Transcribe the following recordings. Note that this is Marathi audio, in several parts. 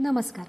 नमस्कार.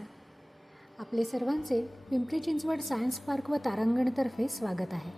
आपले सर्वांचे पिंपरी चिंचवड सायन्स पार्क व तारांगणतर्फे स्वागत आहे.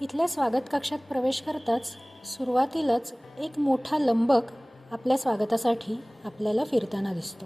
इथल्या स्वागत कक्षात प्रवेश करताच सुरुवातीलाच एक मोठा लंबक आपल्या स्वागतासाठी आपल्याला फिरताना दिसतो.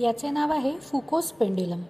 याचे नाव आहे फुकोस पेंड्युलम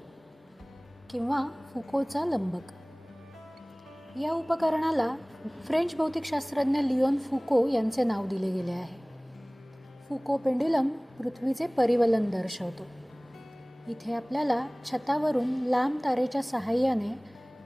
किंवा फुकोचा लंबक. या उपकरणाला फ्रेंच भौतिकशास्त्रज्ञ लिओन फुको यांचे नाव दिले गेले आहे. फुको पेंड्युलम पृथ्वीचे परिवलन दर्शवतो. इथे आपल्याला छतावरून लांब तारेच्या सहाय्याने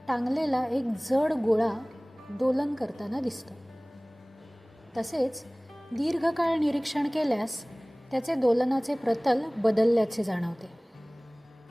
टांगलेला एक जड गोळा दोलन करताना दिसतो. तसेच दीर्घकाळ निरीक्षण केल्यास त्याचे दोलनाचे प्रतल बदलल्याचे जाणवते.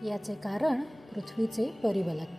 याचे कारण पृथ्वीचे परिवलन.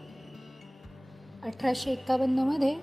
अठराशे एक्कावन्नमध्ये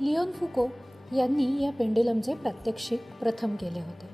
लिओन फुको यांनी या पेंडुलमचे प्रात्यक्षिक प्रथम केले होते.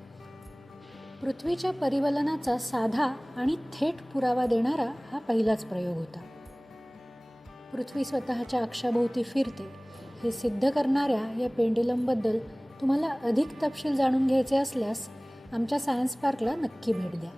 पृथ्वीच्या परिवलनाचा साधा आणि थेट पुरावा देणारा हा पहिलाच प्रयोग होता. पृथ्वी स्वतःच्या अक्षाभोवती फिरते. हे सिद्ध करणाऱ्या या पेंडुलमबद्दल तुम्हाला अधिक तपशील जाणून घ्यायचे असल्यास आमच्या सायन्स पार्कला नक्की भेट द्या.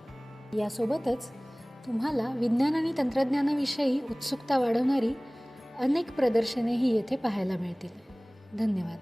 यासोबतच तुम्हाला विज्ञान आणि तंत्रज्ञानाविषयी उत्सुकता वाढवणारी अनेक प्रदर्शनेही येथे पाहायला मिळतील. धन्यवाद.